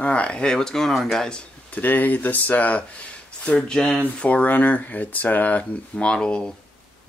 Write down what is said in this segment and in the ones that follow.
Alright, hey, what's going on guys? Today, this uh, third gen 4Runner, it's uh, model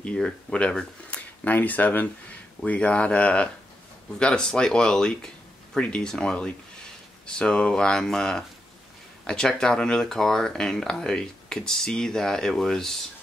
year, whatever, 97. We got uh, we've got a slight oil leak, pretty decent oil leak. So I'm, uh, I checked out under the car and I could see that it was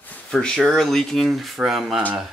for sure leaking from, uh,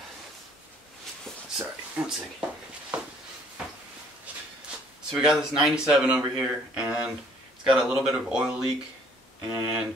sorry, one second. So we got this 97 over here and it's got a little bit of oil leak and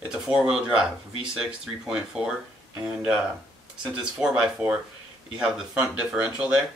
it's a four-wheel drive, V6 3.4 and uh, since it's 4x4 you have the front differential there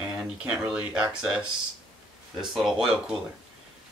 and you can't really access this little oil cooler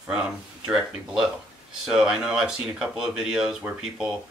from directly below. So I know I've seen a couple of videos where people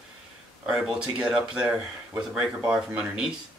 are able to get up there with a breaker bar from underneath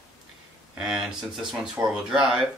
and since this one's four-wheel drive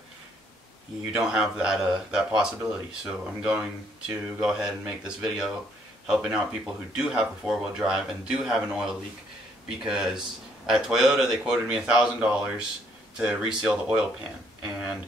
you don't have that uh, that possibility. So I'm going to go ahead and make this video helping out people who do have a four-wheel drive and do have an oil leak because at Toyota they quoted me a thousand dollars to reseal the oil pan and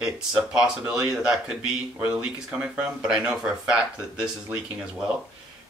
it's a possibility that that could be where the leak is coming from but I know for a fact that this is leaking as well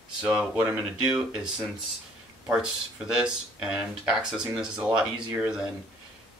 so what I'm going to do is since parts for this and accessing this is a lot easier than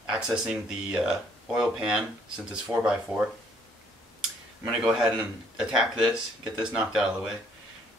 accessing the uh, oil pan since it's 4x4. I'm going to go ahead and attack this, get this knocked out of the way,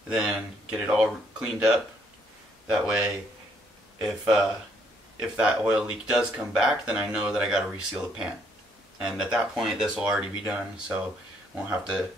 then get it all cleaned up. That way, if uh, if that oil leak does come back, then I know that I got to reseal the pan. And at that point, this will already be done, so I won't have to,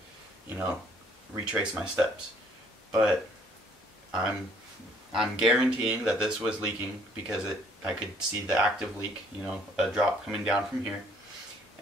you know, retrace my steps. But I'm I'm guaranteeing that this was leaking because it I could see the active leak, you know, a drop coming down from here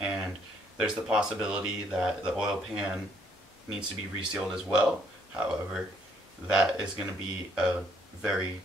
and there's the possibility that the oil pan needs to be resealed as well. However, that is going to be a very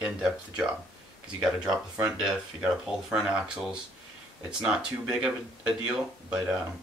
in-depth job because you got to drop the front diff, you got to pull the front axles. It's not too big of a, a deal, but um,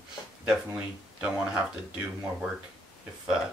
definitely don't want to have to do more work if uh,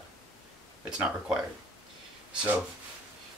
it's not required. So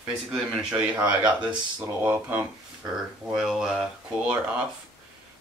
basically I'm going to show you how I got this little oil pump or oil uh, cooler off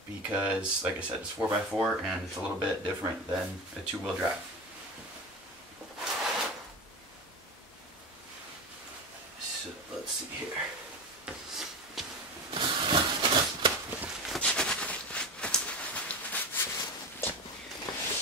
because, like I said, it's 4x4 and it's a little bit different than a two-wheel drive. So let's see here.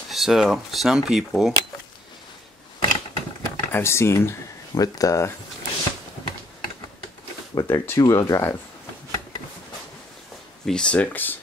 So some people I've seen with the with their two-wheel drive V6 if you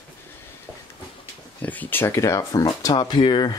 check it out from up top here,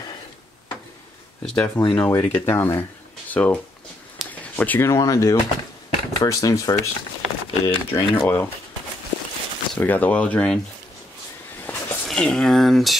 there's definitely no way to get down there. So what you're going to want to do, first things first, is drain your oil. So we got the oil drain. And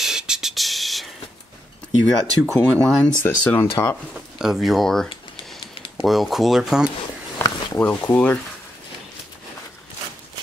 you got two coolant lines that sit on top of your oil cooler pump, oil cooler.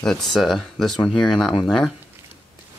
That's uh, this one here and that one there.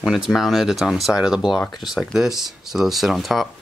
When it's mounted, it's on the side of the block just like this, so those sit on top.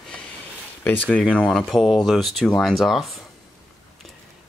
Basically, you're going to want to pull those two lines off,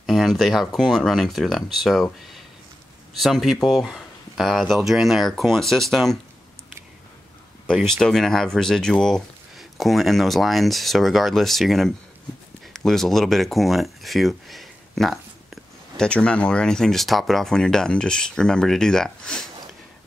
and they have coolant running through them. So, some people, uh, they'll drain their coolant system, but you're still going to have residual coolant in those lines, so regardless, you're going to lose a little bit of coolant if you, not detrimental or anything, just top it off when you're done. Just remember to do that.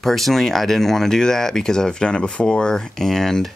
Personally, I didn't want to do that because I've done it before and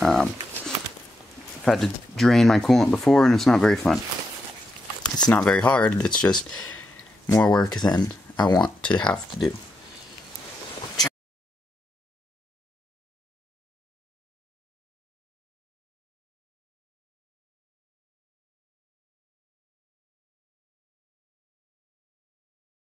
um, I've had to drain my coolant before and it's not very fun. It's not very hard, it's just more work than I want to have to do.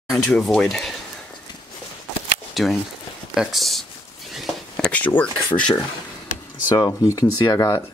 Trying to avoid doing X extra work for sure. So you can see I got a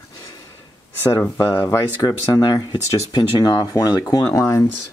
set of uh, vice grips in there. It's just pinching off one of the coolant lines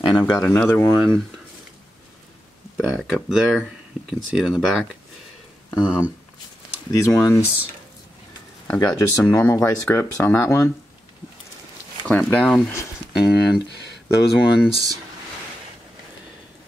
and I've got another one back up there. You can see it in the back. Um, these ones, I've got just some normal vice grips on that one, clamp down, and those ones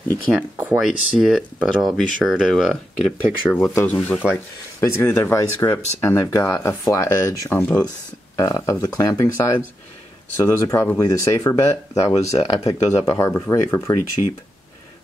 you can't quite see it, but I'll be sure to uh, get a picture of what those ones look like. Basically, they're vice grips, and they've got a flat edge on both uh, of the clamping sides. So those are probably the safer bet. That was I picked those up at Harbor Freight for pretty cheap.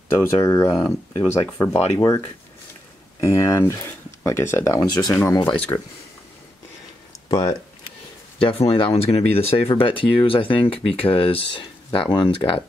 Those are um, it was like for body work, and like I said, that one's just a normal vice grip. But definitely that one's going to be the safer bet to use, I think, because that one's got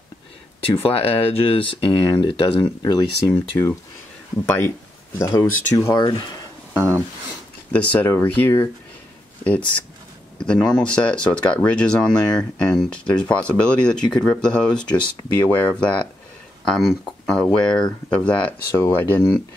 two flat edges and it doesn't really seem to bite the hose too hard. Um, this set over here, it's the normal set, so it's got ridges on there, and there's a possibility that you could rip the hose. Just be aware of that. I'm aware of that, so I didn't,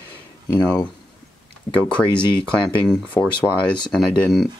you know, go crazy clamping force wise, and I didn't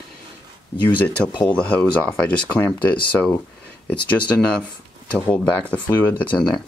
use it to pull the hose off. I just clamped it so it's just enough to hold back the fluid that's in there.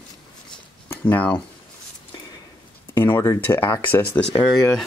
Now, in order to access this area,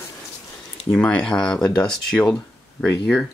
you might have a dust shield right here.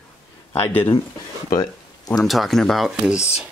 I didn't, but what I'm talking about is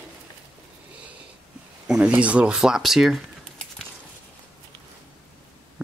one of these little flaps here.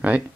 Right?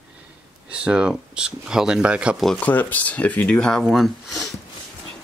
So, it's held in by a couple of clips if you do have one.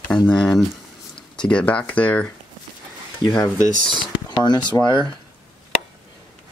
And then to get back there, you have this harness wire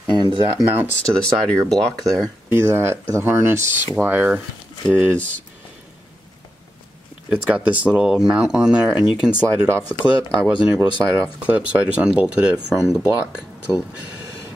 and that mounts to the side of your block there. See that the harness wire is it's got this little mount on there and you can slide it off the clip. I wasn't able to slide it off the clip so I just unbolted it from the block. So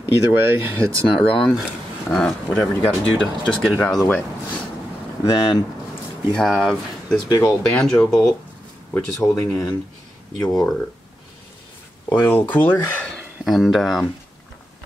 either way it's not wrong. Uh, whatever you got to do to just get it out of the way. Then you have this big old banjo bolt which is holding in your oil cooler and um,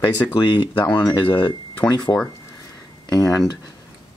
basically that one is a 24 and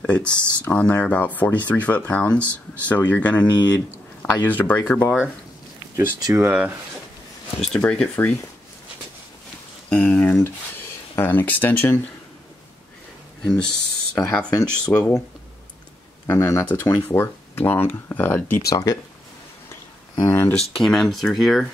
it's on there about 43 foot pounds so you're gonna need I used a breaker bar just to uh, just to break it free and uh, an extension and a half inch swivel and then that's a 24 long uh, deep socket and just came in through here.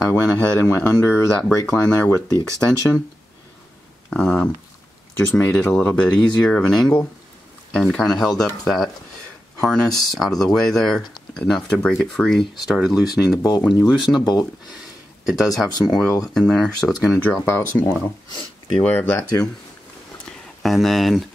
I went ahead and went under that brake line there with the extension. Um, just made it a little bit easier of an angle and kind of held up that harness out of the way there enough to break it free. Started loosening the bolt. When you loosen the bolt, it does have some oil in there, so it's going to drop out some oil. Be aware of that too. And then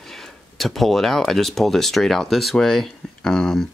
to pull it out, I just pulled it straight out this way. Um,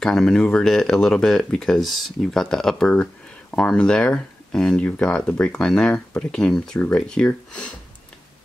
kind of maneuvered it a little bit because you've got the upper arm there and you've got the brake line there, but it came through right here.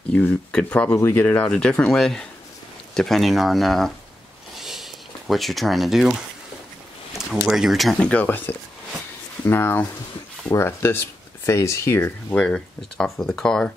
You could probably get it out a different way, depending on uh, what you're trying to do, where you were trying to go with it. Now, we're at this phase here, where it's off of the car,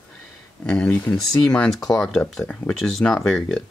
and you can see mine's clogged up there, which is not very good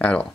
at all.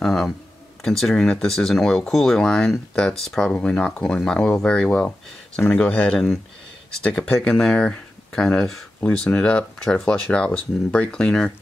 Um, considering that this is an oil cooler line, that's probably not cooling my oil very well. So I'm going to go ahead and stick a pick in there, kind of loosen it up, try to flush it out with some brake cleaner,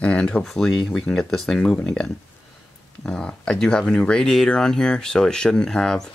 and hopefully we can get this thing moving again. Uh, I do have a new radiator on here, so it shouldn't have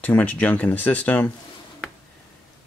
too much junk in the system,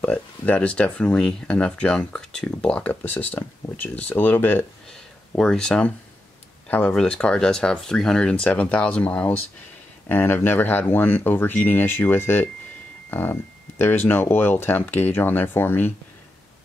but that is definitely enough junk to block up the system, which is a little bit worrisome. However, this car does have 307,000 miles, and I've never had one overheating issue with it. Um, there is no oil temp gauge on there for me.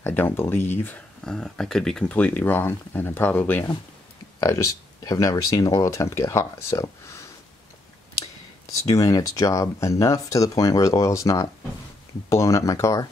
I don't believe. Uh, I could be completely wrong, and I probably am. I just have never seen the oil temp get hot, so it's doing its job enough to the point where the oil's not blowing up my car.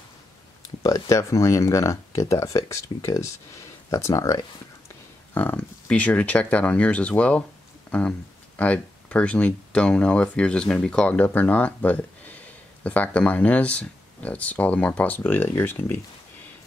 But definitely I'm gonna get that fixed because that's not right. Um, be sure to check that on yours as well. Um, I personally don't know if yours is going to be clogged up or not, but the fact that mine is, that's all the more possibility that yours can be.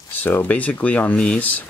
So basically on these,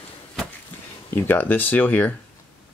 you've got this seal here,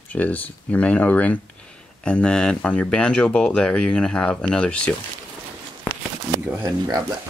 which is your main O-ring, and then on your banjo bolt there, you're going to have another seal. Let me go ahead and grab that.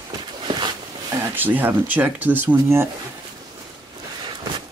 I actually haven't checked this one yet.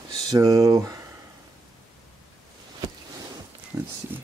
So Let's see.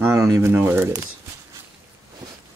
I don't even know where it is.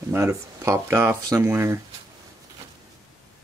It might have popped off somewhere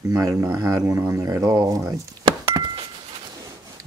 might have not had one on there at all. I, am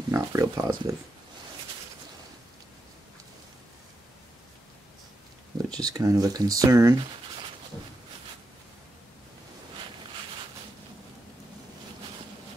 not real positive. Which is kind of a concern.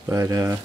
But, uh,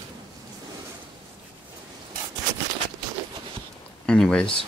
anyways,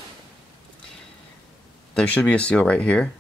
there should be a seal right here,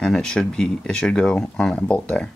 and it should be, it should go on that bolt there.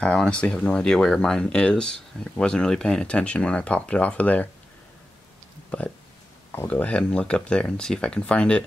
I honestly have no idea where mine is. I wasn't really paying attention when I popped it off of there. But I'll go ahead and look up there and see if I can find it.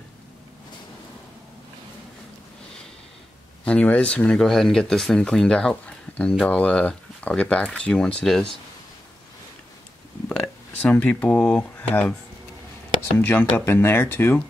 Anyways, I'm gonna go ahead and get this thing cleaned out, and I'll uh, I'll get back to you once it is. But some people have some junk up in there too.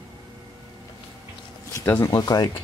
It doesn't look like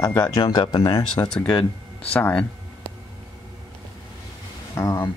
I've got junk up in there, so that's a good sign. Um,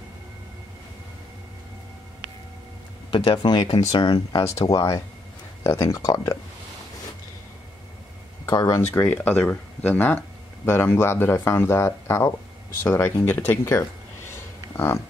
but definitely a concern as to why that thing's clogged up. Car runs great other than that, but I'm glad that I found that out so that I can get it taken care of. Um,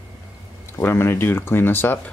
what I'm going to do to clean this up,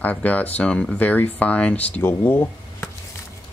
I've got some very fine steel wool,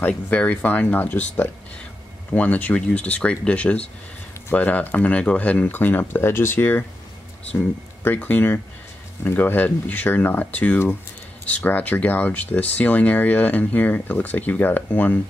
like very fine, not just that one that you would use to scrape dishes, but uh, I'm going to go ahead and clean up the edges here, some brake cleaner and go ahead and be sure not to scratch or gouge the sealing area in here. It looks like you've got one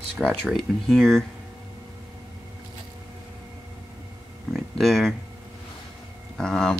scratch right in here. Right there. Um,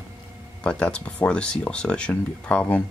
but that's before the seal, so it shouldn't be a problem.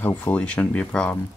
Hopefully shouldn't be a problem.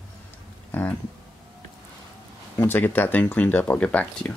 And once I get that thing cleaned up, I'll get back to you.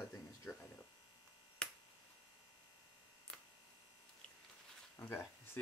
that thing is dried up.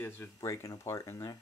It's just breaking apart in there.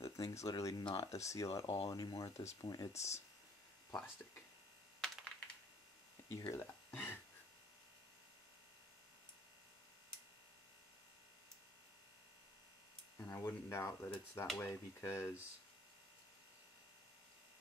That thing's literally not a seal at all anymore at this point. It's plastic. You hear that. and I wouldn't doubt that it's that way because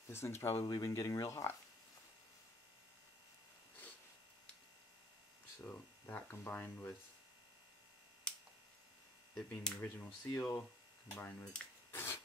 this thing's probably been getting real hot. So that combined with it being the original seal, combined with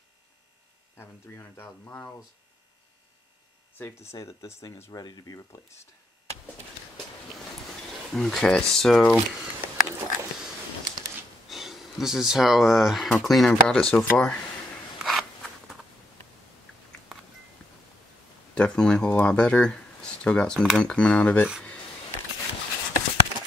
having 300,000 miles, safe to say that this thing is ready to be replaced. Okay, so this is how uh, how clean I've got it so far. Definitely a whole lot better. Still got some junk coming out of it.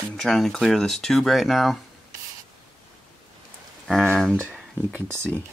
I'm trying to clear this tube right now and you can see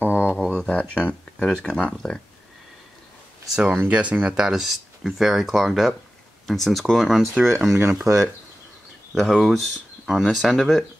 all of that junk that has come out of there. So I'm guessing that that is very clogged up and since coolant runs through it I'm going to put the hose on this end of it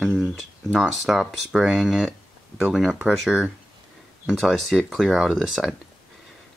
and not stop spraying it, building up pressure until I see it clear out of this side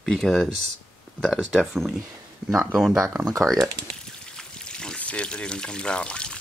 because that is definitely not going back on the car yet Let's see if it even comes out.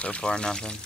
So far, nothing.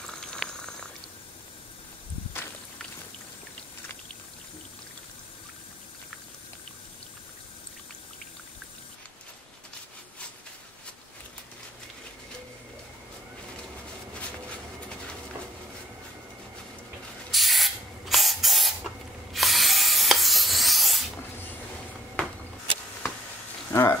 Alright.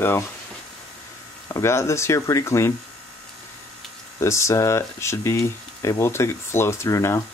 So, I've got this here pretty clean. This uh, should be able to flow through now.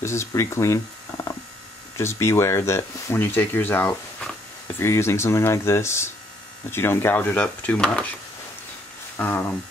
This is pretty clean. Um, just beware that when you take yours out, if you're using something like this, that you don't gouge it up too much. Um,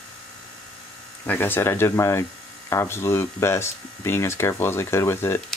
like I said, I did my absolute best being as careful as I could with it.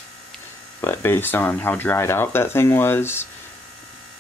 But based on how dried out that thing was,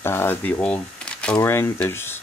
uh, the old O-ring, there's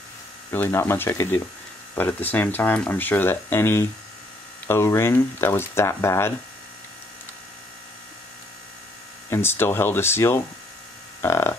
really not much I could do. But at the same time, I'm sure that any O-ring that was that bad and still held a seal uh,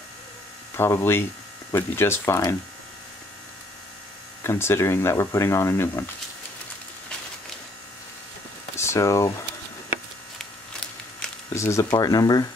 probably would be just fine considering that we're putting on a new one. So, this is the part number.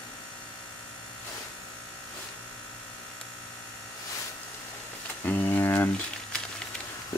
And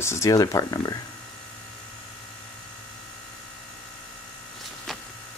this is the other part number.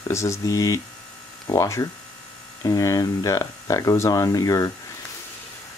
This is the washer and uh, that goes on your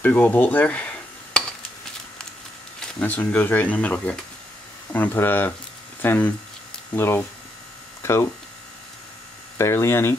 big old bolt there. And this one goes right in the middle here. I'm going to put a thin little coat, barely any,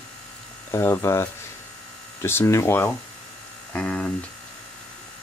of uh, just some new oil. And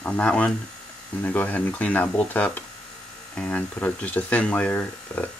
on that one, I'm going to go ahead and clean that bolt up and put just a thin layer of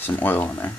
some oil on there.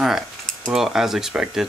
Alright, well as expected,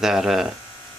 that uh,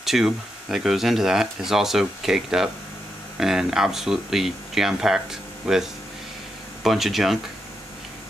tube that goes into that is also caked up and absolutely jam-packed with a bunch of junk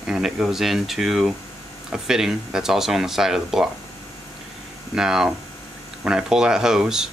and it goes into a fitting that's also on the side of the block. Now when I pull that hose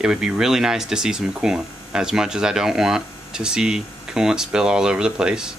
it would be really nice to see some coolant as much as I don't want to see coolant spill all over the place.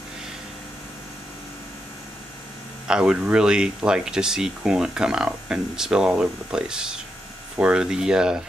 I would really like to see coolant come out and spill all over the place for the uh,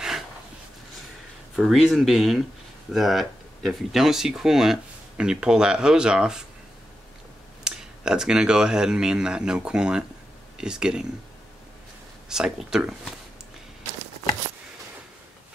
for reason being that if you don't see coolant when you pull that hose off that's gonna go ahead and mean that no coolant is getting cycled through.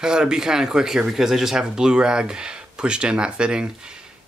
I gotta be kind of quick here because I just have a blue rag pushed in that fitting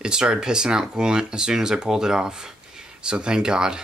it started pissing out coolant as soon as I pulled it off so thank god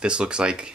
this looks like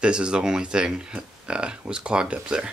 this is the only thing that uh, was clogged up there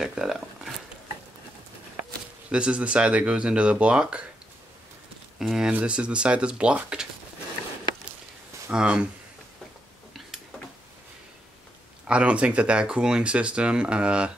check that out. This is the side that goes into the block, and this is the side that's blocked. Um, I don't think that that cooling system, uh,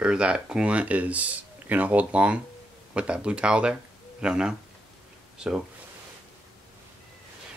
or that coolant is going to hold long with that blue towel there. I don't know. So,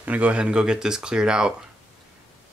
I'm going to go ahead and go get this cleared out,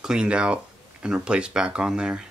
cleaned out, and replaced back on there.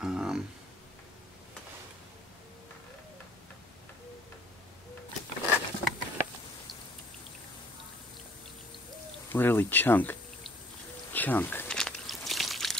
Um, literally chunk, chunk.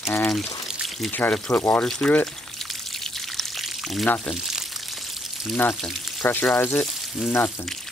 And you try to put water through it, and nothing, nothing. Pressurize it, nothing.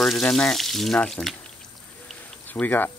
Squirt it in there, nothing. So we got,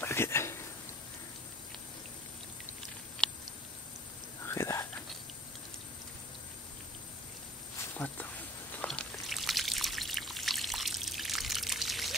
look at, look at that. What the fuck?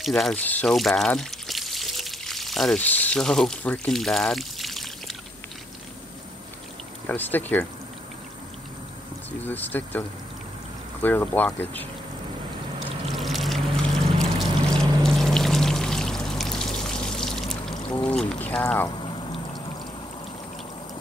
See, that is so bad. That is so freaking bad. Got a stick here. Let's use this stick to clear the blockage. Cow.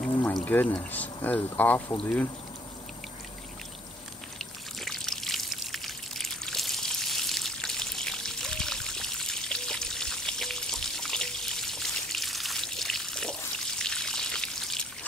Oh my goodness. That is awful, dude.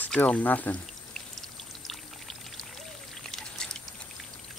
still nothing.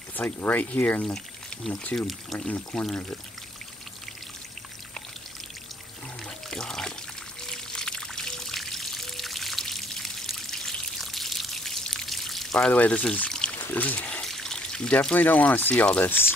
It's like right here in the in the tube, right in the corner of it. Oh my god. By the way, this is this is you definitely don't want to see all this.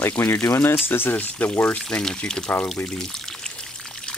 Like when you're doing this, this is the worst thing that you could probably be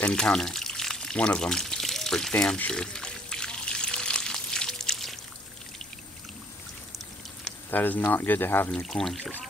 encounter. One of them, for damn sure. That is not good to have in your cooling system.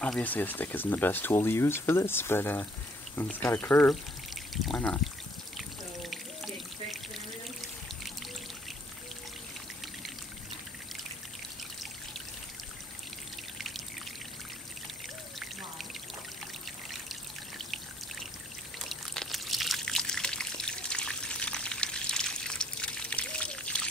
Obviously a stick isn't the best tool to use for this, but uh, it's got a curve, why not?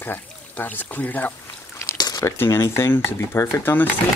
Okay, that is cleared out. Expecting anything to be perfect on this thing.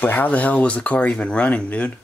But how the hell was the car even running, dude?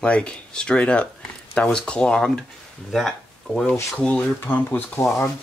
Like, straight up, that was clogged. That oil cooler pump was clogged.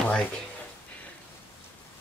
Like,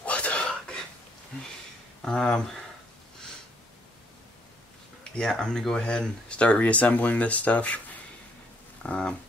what the fuck? Um, yeah, I'm gonna go ahead and start reassembling this stuff. Um,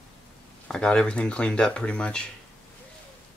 I got everything cleaned up pretty much.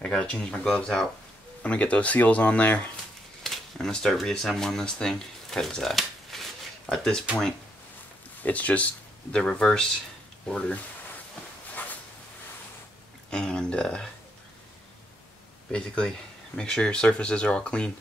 I gotta change my gloves out. I'm gonna get those seals on there. I'm gonna start reassembling this thing because uh, at this point it's just the reverse order. And uh, basically make sure your surfaces are all clean.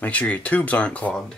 Make sure your tubes aren't clogged.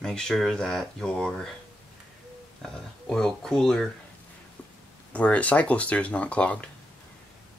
Make sure that your uh, oil cooler where it cycles through is not clogged.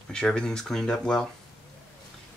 Make sure everything's cleaned up well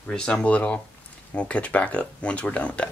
reassemble it all. We'll catch back up once we're done with that